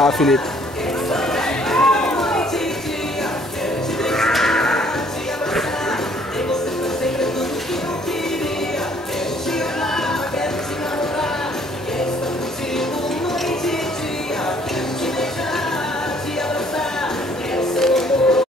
Ah, Philip.